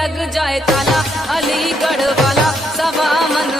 लग जाए ताला अलीगढ़ वाला सवा मन